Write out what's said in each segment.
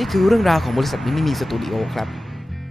นี่คือเรื่องราวของบริษัทมินิมีสตูดิโอครับ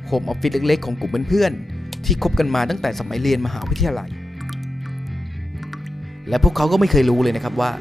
โฮมออฟฟิศเล็กๆของกลุ่มเพื่อนๆที่คบกันมาตั้งแต่สมัยเรียนมหาวิทยาลัย และพวกเขาก็ไม่เคยรู้เลยนะครับว่า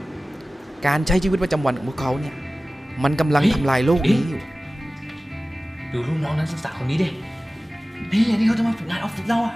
การใช้ชีวิตประจำวันของพวกเขาเนี่ย มันกำลังทำลายโลกนี้อยู่ ดูลูกน้องนักศึกษาคนนี้ดินี่อันนี้เขาจะมาฝึกงานออฟฟิศเราอะ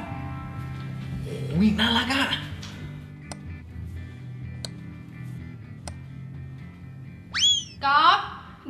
โอ้ยน่ารักอะ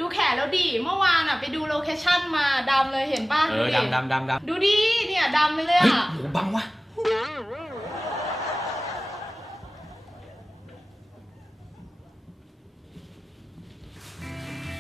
ดูแขนแล้วดิ เมื่อวานอะไปดูโลเคชั่นมาดำเลยเห็นป่ะเออดิดำดำดำดำดูดิเนี่ยดำเลยเลยเฮ้ยอะ โหบังวะ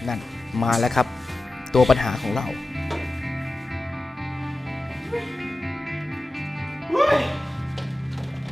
นั่นมาแล้วครับ ตัวปัญหาของเรา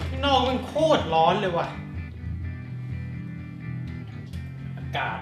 ข้างนอกมันโคตรร้อนเลยว่ะ อากาศ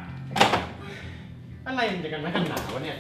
อะไรมันจะกันนักกันหนาวะเนี่ย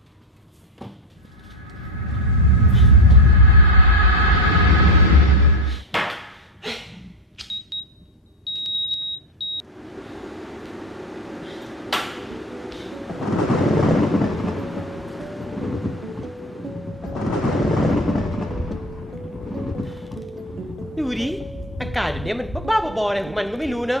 อากาศเดี๋ยวนี้มันบ้าๆบอๆอะไรของมันก็ไม่รู้นะ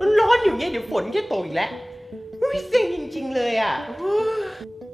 มันร้อนอยู่เงี้ยเดี๋ยวฝนแค่ตกอีกแล้วอุ้ยเซ็งจริง ๆ เลยอะ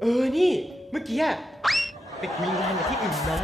เออนี่เมื่อกี้อะไปคุยงานกับที่อื่นมา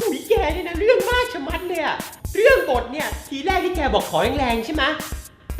อุ้ยแกเนี่ยนะเรื่องมากชะมัดเลยอะเรื่องกฎเนี่ยทีแรกที่แกบอกขอแรงๆใช่ไหม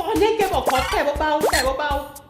ตอนนี้แกบอกขอแต่เบาๆแต่เบาๆ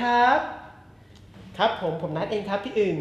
ครับ ครับผมผมนัดเองครับพี่อึ่ง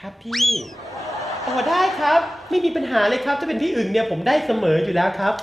ครับพี่อ๋อได้ครับ ไม่มีปัญหาเลยครับถ้าเป็นพี่อึ่งเนี่ยผมได้เสมออยู่แล้วครับ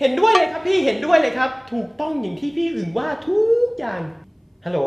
เห็นด้วยเลยครับพี่เห็นด้วยเลยครับ ถูกต้องอย่างที่พี่อึ่งว่าทุกอย่างฮัลโหล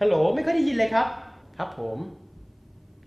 ฮัลโหลไม่ค่อยได้ยินเลยครับ ครับผม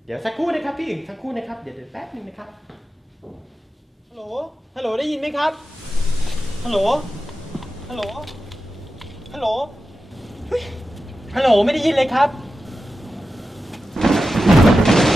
เดี๋ยวสักครู่นะครับพี่อึ่งสักครู่นะครับเดี๋ยวเดี๋ยวแป๊บนึงนะครับฮัลโหลฮัลโหลได้ยินไหมครับฮัลโหลฮัลโหลฮัลโหล ฮัลโหลไม่ได้ยินเลยครับ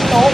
โต๊ะ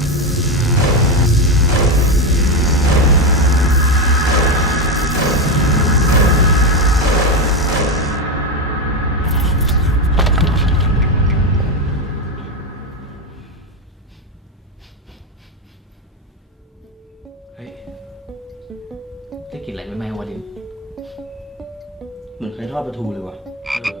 เหมือนใครทอดปลาทูเลยว่ะเออ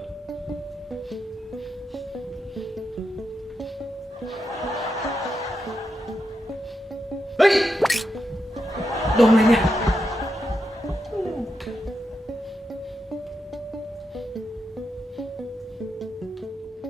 เฮ้ยดมอะไรเนี่ย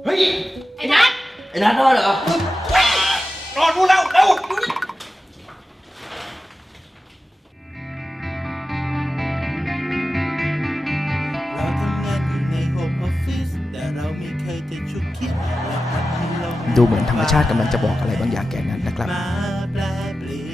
เฮ้ย ไอ้นัทไอ้นัททอดเหรอ ดูเหมือนธรรมชาติกำลังจะบอกอะไรบางอย่างแก่นั้นนะครับ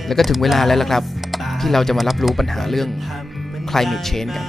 แล้วก็ถึงเวลาแล้วล่ะครับ ที่เราจะมารับรู้ปัญหาเรื่อง climate change กัน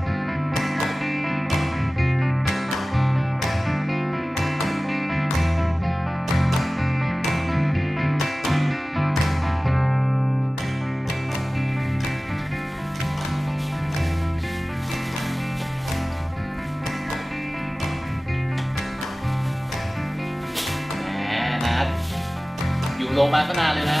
อยู่โรงพยาบาลก็นานเลยนะ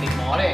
ติดหมอเลย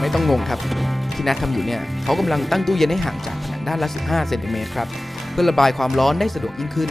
ไม่ต้องงงครับ ที่นัดทำอยู่เนี่ยเขากำลังตั้งตู้เย็นให้ห่างจากผนังด้านละ 15 เซนติเมตรครับ เพื่อระบายความร้อนได้สะดวกยิ่งขึ้น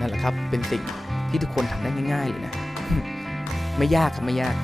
นั่นแหละครับ เป็นสิ่งที่ทุกคนทำได้ง่าย ๆ เลยนะ ไม่ยากครับไม่ยาก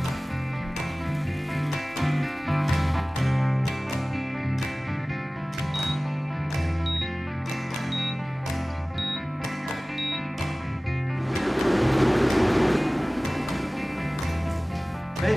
เฮ้ย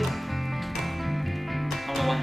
ทำอะไรวะ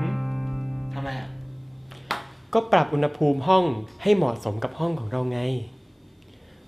หึทำอะไรอะ ก็ปรับอุณหภูมิห้องให้เหมาะสมกับห้องของเราไง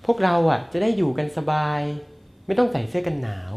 พวกเราอะ จะได้อยู่กันสบาย ไม่ต้องใส่เสื้อกันหนาว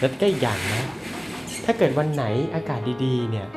แล้วก็อีกอย่างนะ ถ้าเกิดวันไหนอากาศดีๆ เนี่ย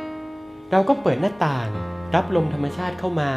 เราก็เปิดหน้าต่าง รับลมธรรมชาติเข้ามา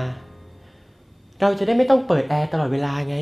เราจะได้ไม่ต้องเปิดแอร์ตลอดเวลาไง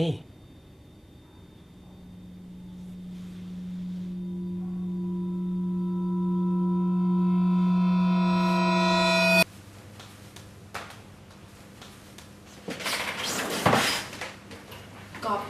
กอบ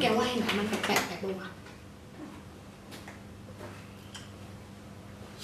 แกว่าเห็นไหมมันแปลกๆแปลกบ้างวะ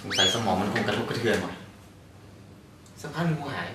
สงสัยสมองมันคงกระทบกระเทือนว่ะสักพักหนึงกูหาย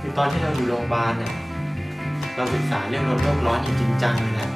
คือตอนที่เราอยู่โรงพยาบาลเนี่ย เราศึกษาเรื่องลดโลกร้อนอย่างจริงจังเลยแหละ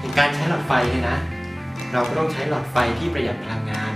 ในการใช้หลอดไฟเนี่ยนะ เราก็ต้องใช้หลอดไฟที่ประหยัดพลังงาน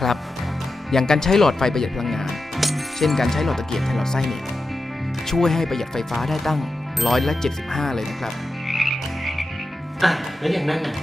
ครับ อย่างการใช้หลอดไฟประหยัดพลังงาน เช่นการใช้หลอดตะเกียบแทนหลอดไส้เนี่ยช่วยให้ประหยัดไฟฟ้าได้ตั้งร้อยละ75 เลยนะครับอะแล้วอย่างนั้นน่ะ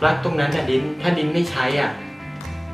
ปลั๊กตรงนั้นน่ะดินถ้าดินไม่ใช้อะ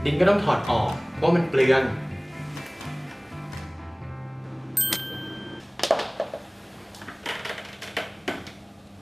ดินก็ต้องถอดออก เพราะมันเปลือง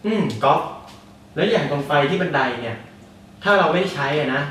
อืมก๊อฟแล้วอย่างตรงไฟที่บันไดเนี่ย ถ้าเราไม่ได้ใช้อะนะ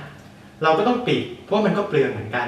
เราก็ต้องปิด เพราะมันก็เปลืองเหมือนกัน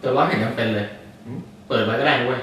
แต่ว่าเห็นยังเป็นเลยเปิดไว้ก็ได้ด้วย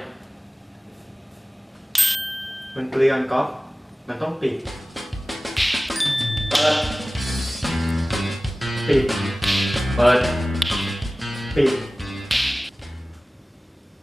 มันเปลืองก๊อฟมันต้องปิด เปิด ปิด เปิด ปิด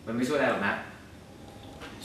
มันไม่ช่วยอะไรหรอกนะ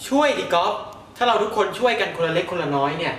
ช่วยดิก๊อฟถ้าเราทุกคนช่วยกันคนละเล็กคนละน้อยเนี่ย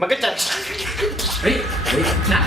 มันก็จะ เฮ้ย เฮ้ยนะ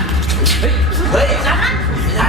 เฮ้ย เฮ้ยนะนะ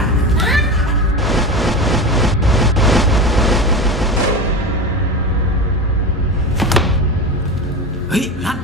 เฮ้ยนัด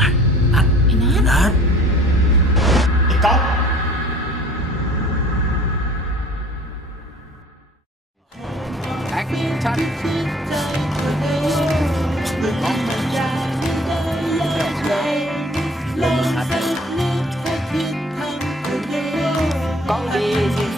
นัดนัดไอ้นัดนัดไอ้ก๊อฟ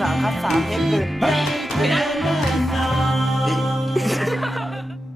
สามคัดสามเทคหนึ่ง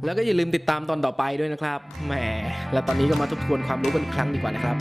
แล้วก็อย่าลืมติดตามตอนต่อไปด้วยนะครับ แหม และตอนนี้ก็มาทบทวนความรู้กันอีกครั้งดีกว่านะครับ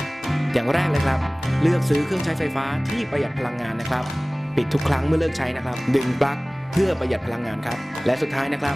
อย่างแรกเลยครับ เลือกซื้อเครื่องใช้ไฟฟ้าที่ประหยัดพลังงานนะครับ ปิดทุกครั้งเมื่อเลิกใช้นะครับ ดึงปลั๊กเพื่อประหยัดพลังงานครับ และสุดท้ายนะครับ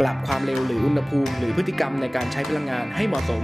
ปรับความเร็วหรืออุณหภูมิ หรือพฤติกรรมในการใช้พลังงานให้เหมาะสม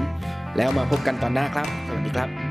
แล้วมาพบกันตอนหน้าครับ สวัสดีครับ